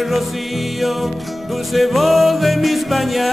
el rocío, dulce voz de mis mañanas,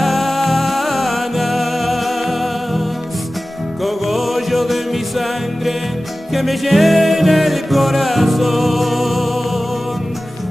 cogollo de mi sangre que me llena el corazón,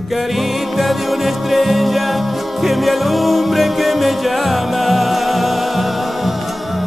carita de una estrella que me alumbre, que me llama,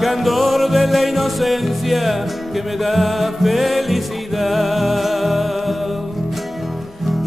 candor de la inocencia que me da felicidad.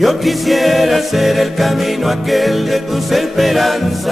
Yo quisiera ser el camino aquel de tus esperanzas,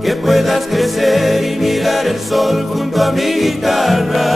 que puedas crecer y mirar el sol junto a mi guitarra.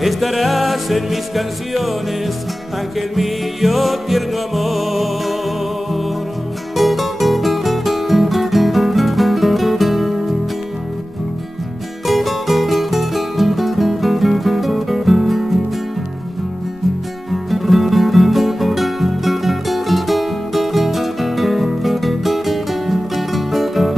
Estarás en mis canciones, ángel mío, tierno amor.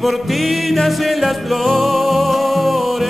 Por ti nacen las flores.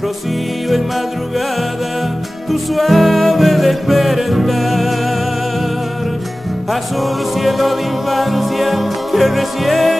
Rocío en madrugada, tu suave despertar. Azul cielo de infancia que recién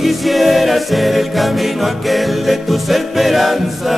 quisiera ser el camino aquel de tus esperanzas,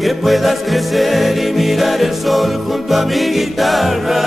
que puedas crecer y mirar el sol junto a mi guitarra.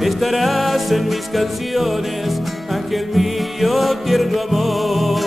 Estarás en mis canciones, ángel mío, tierno amor.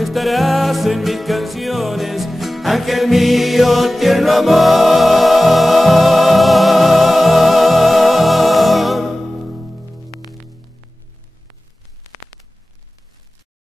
Estarás en mis canciones, ángel mío, tierno amor.